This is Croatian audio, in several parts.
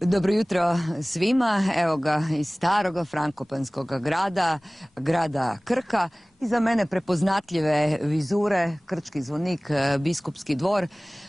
Dobro jutro svima. Evo ga iz starog frankopanskog grada, grada Krka. Iza mene prepoznatljive vizure, Krčki zvonik, e, Biskupski dvor.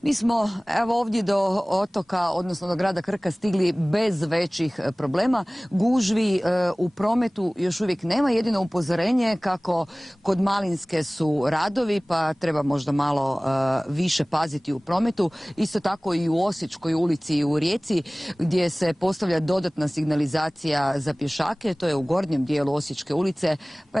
Mi smo evo ovdje do otoka, odnosno do grada Krka stigli bez većih e, problema. Gužvi e, u prometu još uvijek nema, jedino upozorenje kako kod Malinske su radovi pa treba možda malo više paziti u prometu. Isto tako i u Osječkoj ulici i u Rijeci gdje se postavlja dodatna signalizacija za pješake, to je u gornjem dijelu Osječke ulice, pa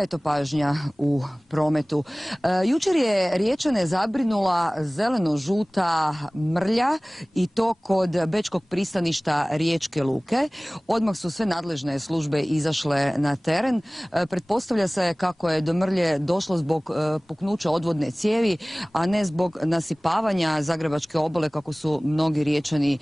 eto pažnja u prometu. E, jučer je Riječane zabrinula zeleno-žuta mrlja i to kod Bečkog pristaništa Riječke luke. Odmah su sve nadležne službe izašle na teren. E, pretpostavlja se kako je do mrlje došlo zbog e, puknuća odvodne cijevi, a ne zbog nasipavanja Zagrebačke obale kako su mnogi Riječani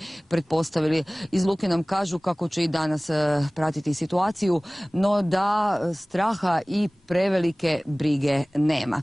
pretpostavili. Iz Luke nam kažu kako će i danas pratiti situaciju, no da straha i prevelike brige nema.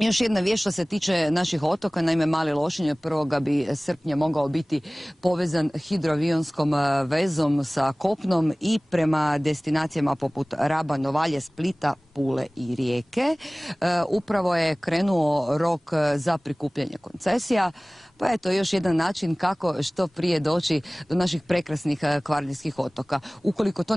Još jedna vijest što se tiče naših otoka, naime Mali Lošinje prvoga bi srpnja mogao biti povezan hidroavionskom e, vezom sa kopnom i prema destinacijama poput Raba, Novalje, Splita, Pule i Rijeke. E, upravo je krenuo rok za prikupljanje koncesija. Pa eto, još jedan način kako što prije doći do naših prekrasnih e, kvarnijskih otoka. Ukoliko to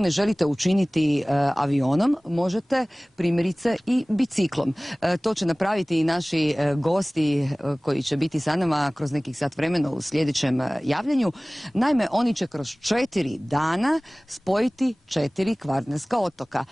ne želite učiniti e, avionom, možete primjerice i biciklom. To će napraviti i naši gosti koji će biti sa nama kroz nekih sat vremena u sljedećem javljanju. Naime, oni će kroz četiri dana spojiti četiri kvarnerska otoka.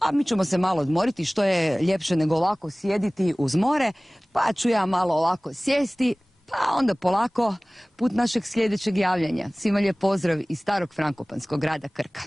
A mi ćemo se malo odmoriti što je ljepše nego ovako sjediti uz more, pa ću ja malo ovako sjesti, pa onda polako put našeg sljedećeg javljanja. Svima lijep pozdrav iz starog frankopanskog grada Krka.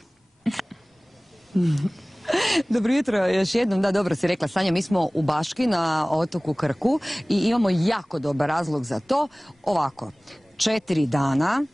Dobro jutro još jednom, da dobro si rekla Sanja, mi smo u Baški na otoku Krku i imamo jako dobar razlog za to. Ovako, četiri dana,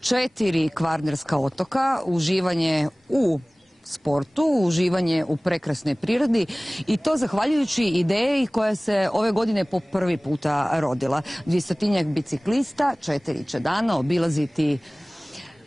četiri kvarnerska otoka, uživanje u sportu, uživanje u prekrasnoj prirodi i to zahvaljujući ideji koja se ove godine po prvi puta rodila. Dvistotinjak biciklista, četiri će dana obilaziti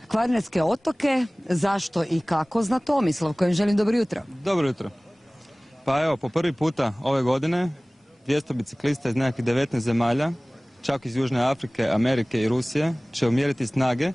Kvarnerske otoke. Zašto i kako zna Tomislav, kojem želim dobro jutro. Dobro jutro. Pa evo, po prvi puta ove godine 200 biciklista iz nekakvih 19 zemalja, čak iz Južne Afrike, Amerike i Rusije, će umjeriti snage.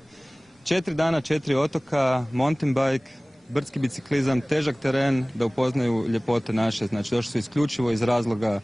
Četiri dana, četiri otoka, mountain bike, brdski biciklizam, težak teren, da upoznaju ljepote naše. Znači došli su isključivo iz razloga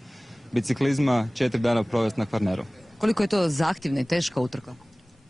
biciklizma četiri dana provesti na Kvarneru. Koliko je to zahtjevna i teška utrka?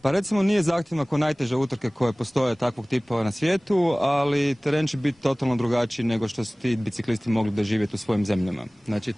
Pa recimo nije zahtjevna kao najteže utrke koje postoje takvog tipa na svijetu, ali teren će biti totalno drugačiji nego što su ti biciklisti mogli doživjeti u svojim zemljama. Znači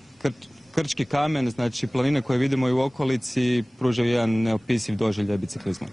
krčki kamen, znači planine koje vidimo i u okolici pružaju jedan neopisiv doživljaj biciklizma.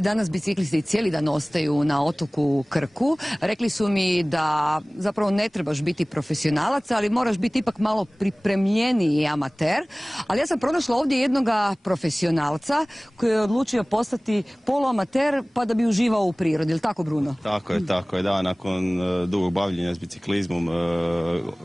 Danas biciklisti cijeli dan ostaju na otoku Krku. Rekli su mi da zapravo ne trebaš biti profesionalac, ali moraš biti ipak malo pripremljeniji amater. Ali ja sam pronašla ovdje jednoga profesionalca koji je odlučio postati poluamater pa da bi uživao u prirodi. Ili tako, Bruno? Tako je, tako je, da. Nakon uh, dugog bavljenja s biciklizmom, uh,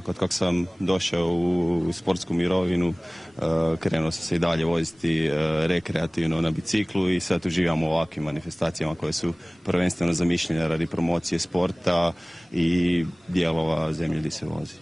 kod kak sam došao u, sportsku mirovinu, uh, krenuo sam se i dalje voziti rekreativno na biciklu i sad uživamo ovako ovakvim manifestacijama koje su prvenstveno zamišljene radi promocije sporta i dijelova zemlje gdje se vozi.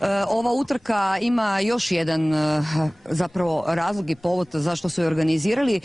E, ova utrka ima još jedan e, zapravo razlog i povod zašto su je organizirali. E,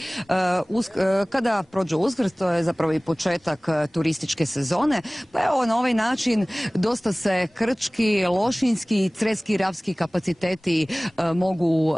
kada prođe uskrs, to je zapravo i početak turističke sezone, pa evo na ovaj način dosta se krčki, lošinski i creski rapski kapaciteti mogu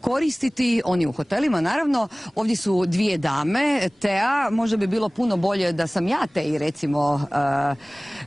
koristiti, oni u hotelima naravno. Ovdje su dvije dame, Tea, možda bi bilo puno bolje da sam ja Teji recimo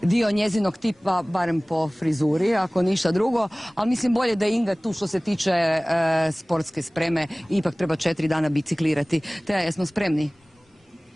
dio njezinog tipa, barem po frizuri, ako ništa drugo, ali mislim bolje da je Inga tu što se tiče e, sportske spreme, ipak treba četiri dana biciklirati. Te jesmo spremni?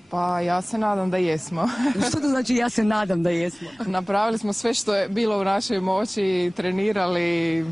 Pa ja se nadam da jesmo. što to znači ja se nadam da jesmo? Napravili smo sve što je bilo u našoj moći, trenirali,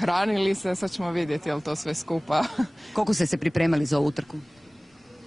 hranili se, sad ćemo vidjeti je li to sve skupa. Koliko ste se pripremali za ovu utrku?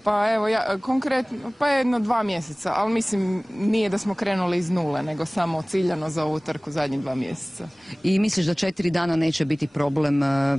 Pa evo, ja, konkretno, pa jedno dva mjeseca, ali mislim nije da smo krenuli iz nule, nego samo ciljano za ovu trku zadnjih dva mjeseca. I misliš da četiri dana neće biti problem, e,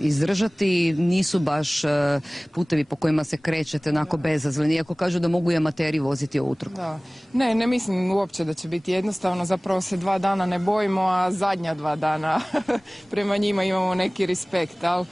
izdržati. Nisu baš e, putevi po kojima se krećete onako bezazleni, iako kažu da mogu i amateri voziti ovu utrku. Da. Ne, ne mislim uopće da će biti jednostavno, zapravo se dva dana ne bojimo, a zadnja dva dana prema njima imamo neki respekt, ali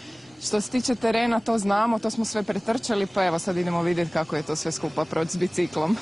što se tiče terena to znamo, to smo sve pretrčali, pa evo sad idemo vidjeti kako je to sve skupa proći s biciklom.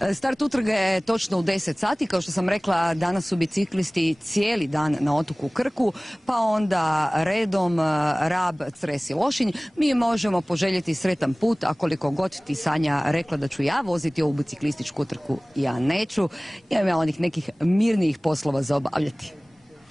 E, Start utrge je točno u 10 sati, kao što sam rekla, danas su biciklisti cijeli dan na otoku Krku, pa onda redom e, Rab, Cres i Lošinj. Mi možemo poželjeti sretan put, a koliko god ti Sanja rekla da ću ja voziti ovu biciklističku utrku, ja neću. Imam ja onih nekih mirnijih poslova za obavljati.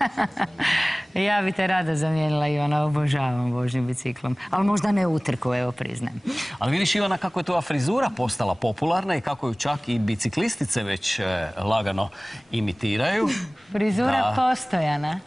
Ja bi te rado zamijenila Ivana, obožavam vožnju biciklom. Ali možda ne utrku, evo priznajem. Ali vidiš Ivana kako je tvoja frizura postala popularna i kako ju čak i biciklistice već e, lagano imitiraju. Frizura Da. postojana.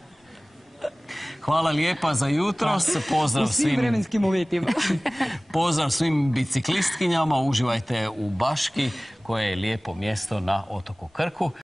Hvala lijepa za jutros. Pozdrav svim, uvjetima. pozdrav svim biciklistkinjama. Uživajte u Baški koje je lijepo mjesto na otoku Krku.